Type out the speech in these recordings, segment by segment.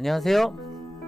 안녕하세요.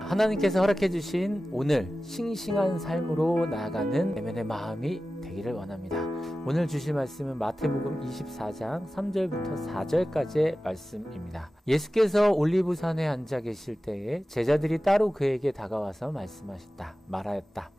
하나님께서 허락해 주신 오늘 싱싱한 삶으로 나아가는 내면의 마음이 되기를 원합니다. 오늘 주실 말씀은 마태복음 24장 3절부터 4절까지의 말씀입니다. 예수께서 올리브 산에 앉아 계실 때에 제자들이 따로 그에게 다가와서 말씀하셨다. 말하였다.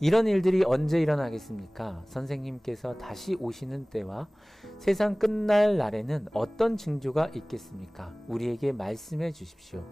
이런 일들이 언제 일어나겠습니까? 선생님께서 다시 오시는 때와 세상 끝날 날에는 어떤 징조가 있겠습니까? 우리에게 말씀해 주십시오.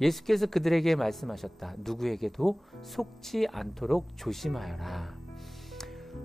예수께서 그들에게 말씀하셨다. 누구에게도 속지 않도록 조심하여라.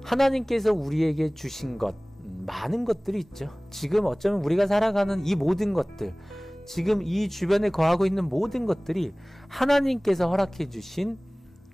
하나님께서 우리에게 주신 것, 음, 많은 것들이 있죠. 지금 어쩌면 우리가 살아가는 이 모든 것들, 지금 이 주변에 거하고 있는 모든 것들이 하나님께서 허락해 주신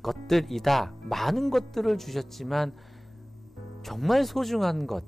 것들이다. 많은 것들을 주셨지만 정말 소중한 것,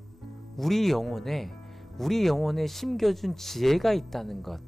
우리 영혼에 우리 영혼에 심겨준 지혜가 있다는 것.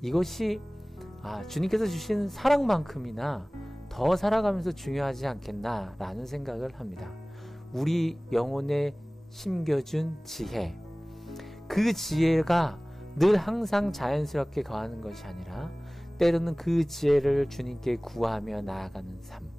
이것이 아, 주님께서 주신 사랑만큼이나 더 살아가면서 중요하지 않겠나라는 생각을 합니다. 우리 영혼에 심겨준 지혜. 그 지혜가 늘 항상 자연스럽게 거하는 것이 아니라 때로는 그 지혜를 주님께 구하며 나아가는 삶.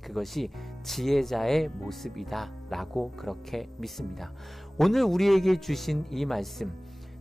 그것이 지혜자의 모습이다. 라고 그렇게 믿습니다. 오늘 우리에게 주신 이 말씀,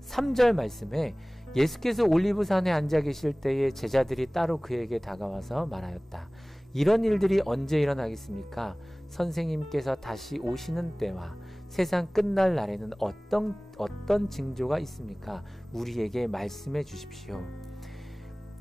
3절 말씀에 예수께서 올리브산에 앉아 계실 때에 제자들이 따로 그에게 다가와서 말하였다. 이런 일들이 언제 일어나겠습니까? 선생님께서 다시 오시는 때와 세상 끝날 날에는 어떤 어떤 징조가 있습니까? 우리에게 말씀해 주십시오.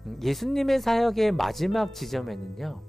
음, 예수님의 사역의 마지막 지점에는요.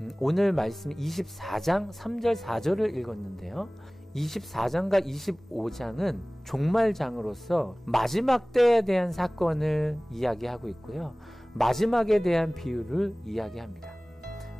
음, 오늘 말씀 24장 3절 4절을 읽었는데요. 24장과 25장은 종말장으로서 마지막 때에 대한 사건을 이야기하고 있고요. 마지막에 대한 비유를 이야기합니다.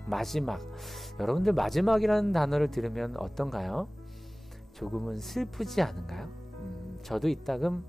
마지막. 여러분들 마지막이라는 단어를 들으면 어떤가요? 조금은 슬프지 않은가요? 음, 저도 이따금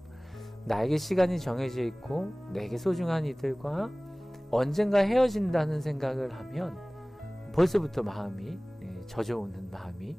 나에게 시간이 정해져 있고 내게 소중한 이들과 언젠가 헤어진다는 생각을 하면 벌써부터 마음이 예, 젖어오는 마음이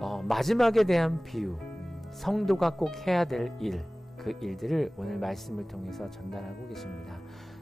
어, 마지막에 대한 비유, 음, 성도가 꼭 해야 될 일, 그 일들을 오늘 말씀을 통해서 전달하고 계십니다.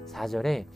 4절에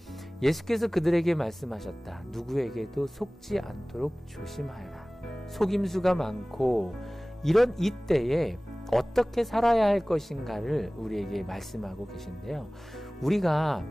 예수께서 그들에게 말씀하셨다. 누구에게도 속지 않도록 조심하여라. 속임수가 많고 이런 이때에 어떻게 살아야 할 것인가를 우리에게 말씀하고 계신데요. 우리가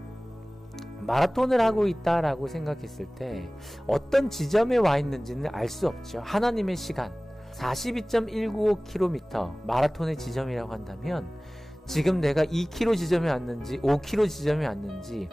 마라톤을 하고 있다라고 생각했을 때 어떤 지점에 와 있는지는 알 수 없죠. 하나님의 시간, 42.195km 마라톤의 지점이라고 한다면 지금 내가 2km 지점에 왔는지 5km 지점에 왔는지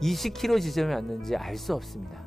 20km 지점에 왔는지 알 수 없습니다.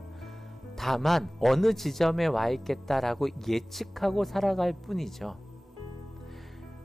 다만 어느 지점에 와 있겠다라고 예측하고 살아갈 뿐이죠.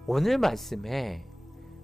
오늘 말씀에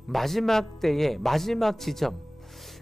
마지막 때의 마지막 지점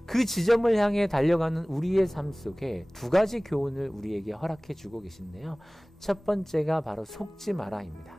그 지점을 향해 달려가는 우리의 삶 속에 두 가지 교훈을 우리에게 허락해 주고 계신데요. 첫 번째가 바로 속지 마라입니다.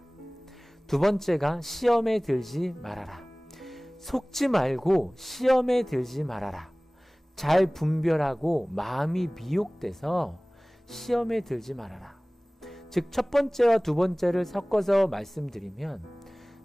두 번째가 시험에 들지 말아라. 속지 말고 시험에 들지 말아라. 잘 분별하고 마음이 미혹돼서 시험에 들지 말아라. 즉, 첫 번째와 두 번째를 섞어서 말씀드리면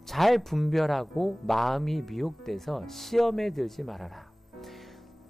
잘 분별하고 마음이 미혹돼서 시험에 들지 말아라.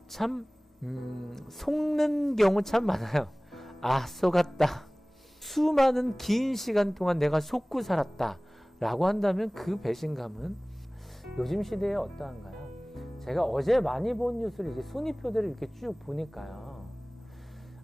참 음, 속는 경우 참 많아요. 아 속았다. 수많은 긴 시간 동안 내가 속고 살았다. 라고 한다면 그 배신감은 요즘 시대에 어떠한가요? 제가 어제 많이 본 뉴스를 이제 순위표들을 이렇게 쭉 보니까요.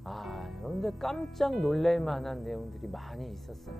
아, 여러분들 깜짝 놀랄 만한 내용들이 많이 있었어요.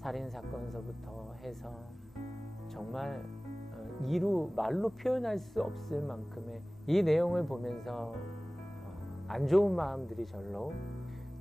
살인 사건서부터 해서 정말 이루 말로 표현할 수 없을 만큼의 이 내용을 보면서 어, 안 좋은 마음들이 절로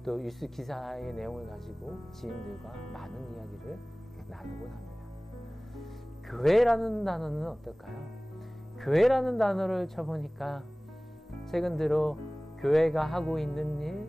또 뉴스 기사의 내용을 가지고 지인들과 많은 이야기를 나누곤 합니다. 교회라는 단어는 어떨까요? 교회라는 단어를 쳐보니까 최근 들어 교회가 하고 있는 일,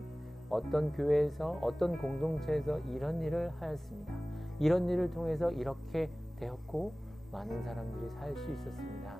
어떤 교회에서, 어떤 공동체에서 이런 일을 하였습니다. 이런 일을 통해서 이렇게 되었고, 많은 사람들이 살 수 있었습니다.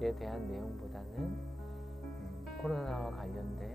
에 대한 내용보다는 음, 코로나와 관련된 네,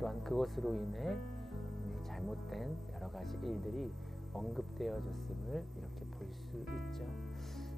또한 그것으로 인해 음, 잘못된 여러 가지 일들이 언급되어졌음을 이렇게 볼 수 있죠.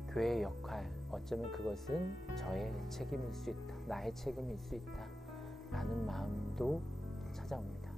교회의 역할, 어쩌면 그것은 저의 책임일 수 있다. 나의 책임일 수 있다. 라는 마음도 찾아옵니다.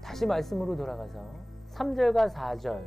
다시 말씀으로 돌아가서 3절과 4절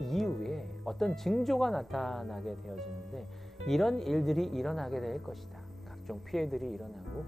이후에 어떤 징조가 나타나게 되어지는데 이런 일들이 일어나게 될 것이다. 각종 피해들이 일어나고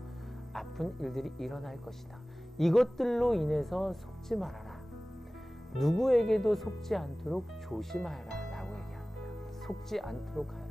아픈 일들이 일어날 것이다. 이것들로 인해서 속지 말아라. 누구에게도 속지 않도록 조심하라. 라고 얘기합니다. 속지 않도록 하라.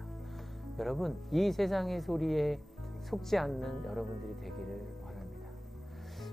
여러분, 이 세상의 소리에 속지 않는 여러분들이 되기를 바랍니다.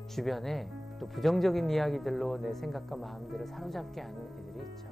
주변에 또 부정적인 이야기들로 내 생각과 마음들을 사로잡게 하는 이들이 있죠.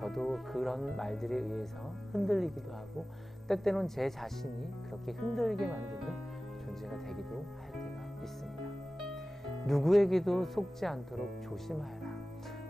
저도 그런 말들에 의해서 흔들리기도 하고 때때로는 제 자신이 그렇게 흔들리게 만드는 존재가 되기도 할 때가 있습니다. 누구에게도 속지 않도록 조심하라.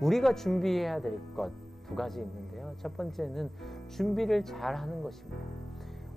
우리가 준비해야 될 것 두 가지 있는데요. 첫 번째는 준비를 잘 하는 것입니다.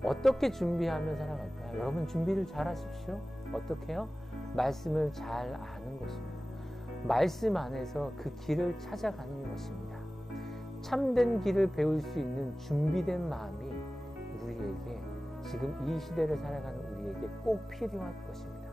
어떻게 준비하며 살아갈까요? 여러분 준비를 잘 하십시오. 어떻게요? 말씀을 잘 아는 것입니다. 말씀 안에서 그 길을 찾아가는 것입니다. 참된 길을 배울 수 있는 준비된 마음이 우리에게 지금 이 시대를 살아가는 우리에게 꼭 필요할 것입니다.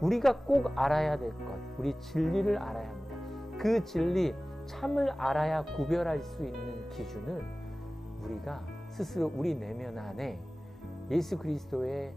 우리가 꼭 알아야 될 것, 우리 진리를 알아야 합니다. 그 진리, 참을 알아야 구별할 수 있는 기준을 우리가 스스로 우리 내면 안에 예수 그리스도의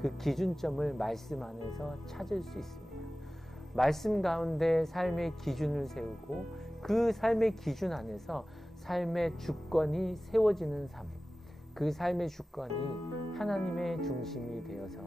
그 기준점을 말씀 안에서 찾을 수 있습니다. 말씀 가운데 삶의 기준을 세우고 그 삶의 기준 안에서 삶의 주권이 세워지는 삶, 그 삶의 주권이 하나님의 중심이 되어서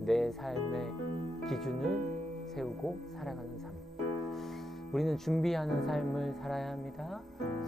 내 삶의 기준을 세우고 살아가는 삶. 우리는 준비하는 삶을 살아야 합니다.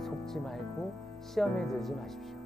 속지 말고 시험에 들지 마십시오.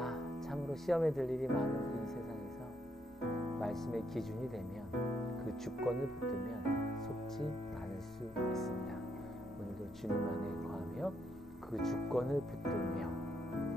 아, 참으로 시험에 들 일이 많은 이 세상에서 말씀의 기준이 되면 그 주권을 붙들면 속지 않을 수 있습니다. 오늘도 주님 안에 거하며 그 주권을 붙들며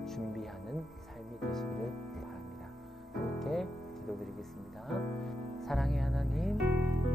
준비하는 삶이 되시기를 바랍니다. 함께 기도드리겠습니다. 사랑의 하나님,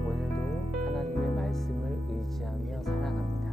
오늘도 하나님의 말씀을 의지하며 살아갑니다.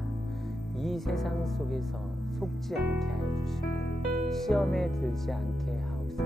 이 세상 속에서 속지 않게 하여 주시고 시험에 들지 않게 하옵소서.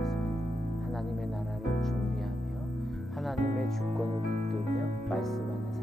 하나님의 나라를 준비하며 하나님의 주권을 붙들며 말씀 안에 살아가는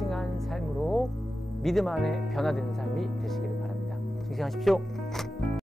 싱싱한 삶으로 믿음 안에 변화되는 삶이 되시기를 바랍니다. 싱싱하십시오.